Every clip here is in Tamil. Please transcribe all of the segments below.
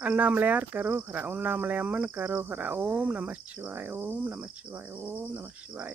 அண்ணாமலையார் கரோகரா உண்ணாமலை அம்மன் கரோகரா ஓம் நம சிவாய ஓம் நம சிவாய ஓம் நம சிவாய.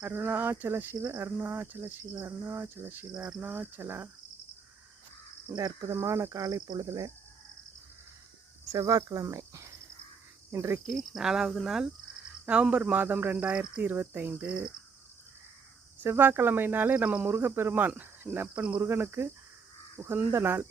அருணாச்சல சிவ அருணாச்சல சிவ அருணாச்சல சிவ அருணாச்சலா. இந்த அற்புதமான காலை பொழுதில் செவ்வாய்க்கிழமை. இன்றைக்கு நாலாவது நாள் நவம்பர் மாதம் ரெண்டாயிரத்தி இருபத்தைந்து. செவ்வாய்க்கிழமைனாலே நம்ம முருகப்பெருமான் அப்பன் முருகனுக்கு உகந்த நாள்.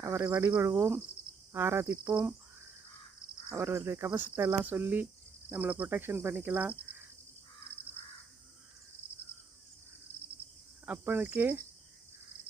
அவரை வழிபடுவோம் ஆராதிப்போம். அவரது கவசத்தை எல்லாம் சொல்லி நம்மளை ப்ரொடெக்ஷன் பண்ணிக்கலாம். அப்பனுக்கே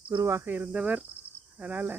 குருவாக இருந்தவர். அதனால்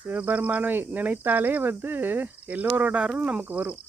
சிவபெருமானை நினைத்தாலே வந்து எல்லோரோட அருள் நமக்கு வரும்.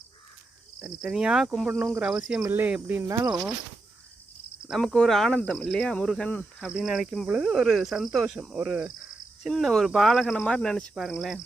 தனித்தனியாக கும்பிடணுங்கிற அவசியம் இல்லை எப்படின்னாலும் நமக்கு ஒரு ஆனந்தம் இல்லையா முருகன் அப்படின்னு நினைக்கும் பொழுது ஒரு சந்தோஷம் ஒரு சின்ன ஒரு பாலகனை மாதிரி நினச்சி பாருங்களேன்.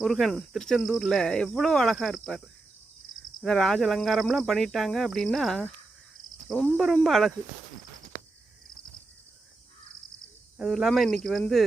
முருகன் திருச்செந்தூரில் எவ்வளோ அழகாக இருப்பார். அந்த ராஜ அலங்காரம்லாம் பண்ணிட்டாங்க அப்படின்னா ரொம்ப ரொம்ப அழகு. அதுவும் இல்லாமல் இன்றைக்கி வந்து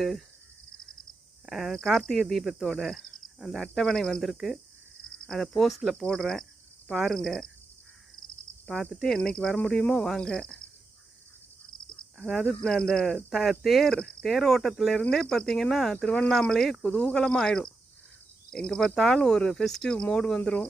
கார்த்திகை தீபத்தோட அந்த அட்டவணை வந்திருக்கு. அதை போஸ்ட்டில் போடுறேன். பாருங்கள் பார்த்துட்டு என்றைக்கு வர முடியுமோ வாங்க. அதாவது அந்த த தேர் தேர் ஓட்டத்துலேருந்தே பார்த்திங்கன்னா திருவண்ணாமலையே குதூகலமாக ஆகிடும் எங்கே பார்த்தாலும் ஒரு ஃபெஸ்டிவ் மோடு வந்துடும்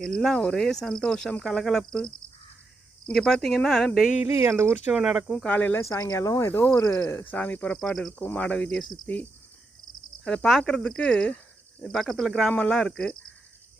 எல்லாம் ஒரே சந்தோஷம் கலகலப்பு. இங்கே பார்த்திங்கன்னா டெய்லி அந்த உற்சவம் நடக்கும். காலையில் சாயங்காலம் ஏதோ ஒரு சாமி புறப்பாடு இருக்கும் மாட வீதியை சுற்றி அதை பார்க்குறதுக்கு பக்கத்தில் கிராமம்லாம் இருக்குது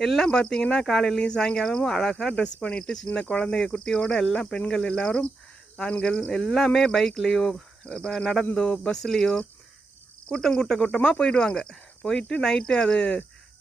எல்லாம் பார்த்திங்கன்னா காலையிலையும் சாயங்காலமும் அழகாக ட்ரெஸ் பண்ணிவிட்டு சின்ன குழந்தைங்க குட்டியோடு எல்லாம் பெண்கள் எல்லோரும் ஆண்கள் எல்லாமே பைக்லேயோ நடந்தோ பஸ்லேயோ கூட்டம் கூட்ட கூட்டமாக போயிடுவாங்க. போயிட்டு நைட்டு அது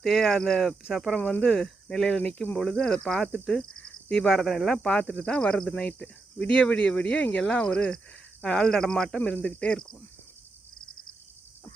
தே அந்த சப்பரம் வந்து நிலையில் நிற்கும் பொழுது அதை பார்த்துட்டு தீபாரதனை எல்லாம் பார்த்துட்டு தான் வருது நைட்டு விடிய விடிய விடிய இங்கெல்லாம் ஒரு ஆள் நடமாட்டம் இருந்துக்கிட்டே இருக்கும்.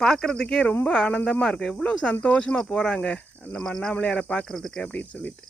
பார்க்குறதுக்கே ரொம்ப ஆனந்தமாக இருக்கும். எவ்வளோ சந்தோஷமாக போகிறாங்க அந்த மண்ணாமலையாரை பார்க்குறதுக்கு அப்படின்னு சொல்லிட்டு.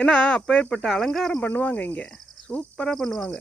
ஏன்னா அப்பேற்பட்ட அலங்காரம் பண்ணுவாங்க இங்கே. சூப்பராக பண்ணுவாங்க.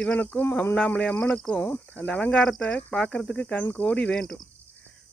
சிவனுக்கும் அண்ணாமலை அம்மனுக்கும் அந்த அலங்காரத்தை பார்க்குறதுக்கு கண் கோடி வேண்டும்.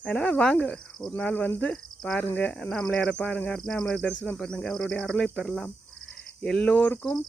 அதனால் வாங்க ஒரு நாள் வந்து பாருங்கள் அண்ணாமலையாரை பாருங்கள் அண்ணாமலையை தரிசனம் பண்ணுங்கள் அவருடைய அருளை பெறலாம். எல்லோருக்கும்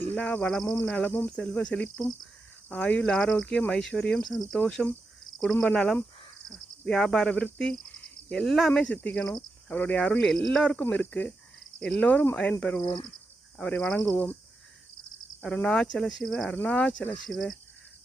எல்லா வளமும் நலமும் செல்வ செழிப்பும் ஆயுள் ஆரோக்கியம் ஐஸ்வர்யம் சந்தோஷம் குடும்ப நலம் வியாபார விருத்தி எல்லாமே சித்திக்கணும். அவருடைய அருள் எல்லாருக்கும் இருக்குது எல்லோரும் பயன்பெறுவோம். அவரை வணங்குவோம். அருணாச்சல சிவ அருணாச்சல சிவ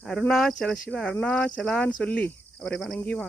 அருணாச்சல சிவ அருணாச்சலான்னு சொல்லி அவரை வணங்கி வா